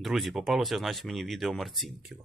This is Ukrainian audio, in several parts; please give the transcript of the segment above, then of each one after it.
Друзі, попалося, значить, мені відео Марцінківа.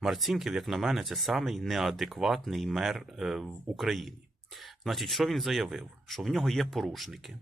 Марцінків, як на мене, це самий неадекватний мер е, в Україні. Значить, що він заявив? Що в нього є порушники.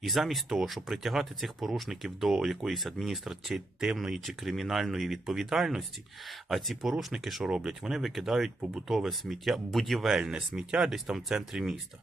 І замість того, щоб притягати цих порушників до якоїсь адміністративної чи кримінальної відповідальності, а ці порушники, що роблять, вони викидають побутове сміття, будівельне сміття десь там в центрі міста.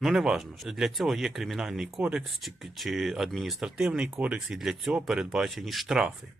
Ну, не важно. Для цього є кримінальний кодекс чи, чи адміністративний кодекс, і для цього передбачені штрафи.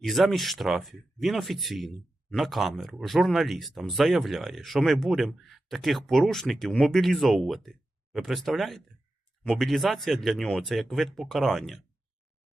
І замість штрафів він офіційно на камеру журналістам заявляє, що ми будемо таких порушників мобілізовувати. Ви представляєте? Мобілізація для нього це як вид покарання.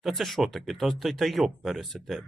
Та це що таке? Та, та, та йоп пересете.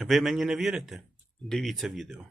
Ви мені не вірите? Дивіться відео.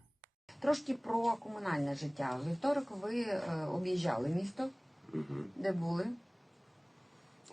Трошки про комунальне життя. Вівторок ви е, об'їжджали місто, Мгм. де були.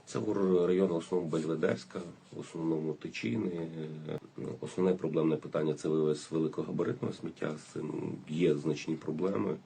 Це був район в основному Бельведерська, в основному Тичини. Е, ну, Основне проблемне питання це вивез великогабаритного сміття. З цим є значні проблеми.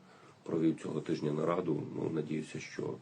Провів цього тижня нараду. Ну, надіюся, що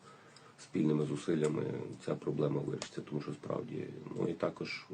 спільними зусиллями ця проблема вирішиться, тому що справді. Ну і також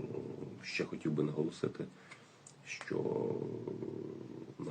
ще хотів би наголосити, що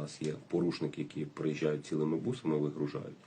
нас є порушники, які приїжджають цілими бусами, вигружають.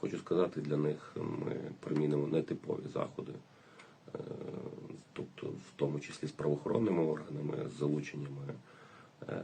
Хочу сказати, для них ми примінимо нетипові заходи. Е, тобто в тому числі з правоохоронними органами, з залученнями е,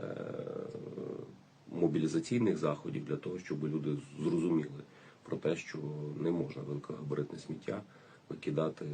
мобілізаційних заходів для того, щоб люди зрозуміли про те, що не можна великогабаритне сміття викидати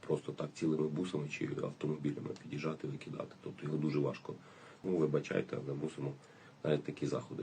просто так цілими бусами чи автомобілями, під'їжджати, викидати. Тобто його дуже важко. Ну, вибачайте, але мусимо навіть такі заходи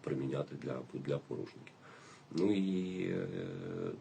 приміняти для, для порушників. Ну і е,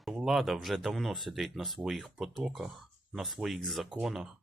Влада вже давно сидить на своїх потоках, на своїх законах,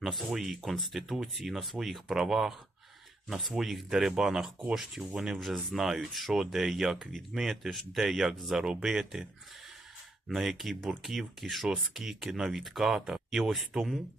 на своїй конституції, на своїх правах, на своїх деребанах коштів. Вони вже знають, що де як відмити, де як заробити, на якій бурківки, що скільки, на відкатах. І ось тому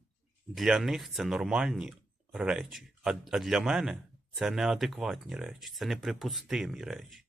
для них це нормальні речі. А, а для мене це неадекватні речі, це неприпустимі речі.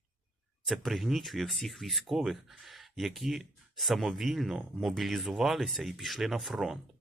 Це пригнічує всіх військових, які самовільно мобілізувалися і пішли на фронт.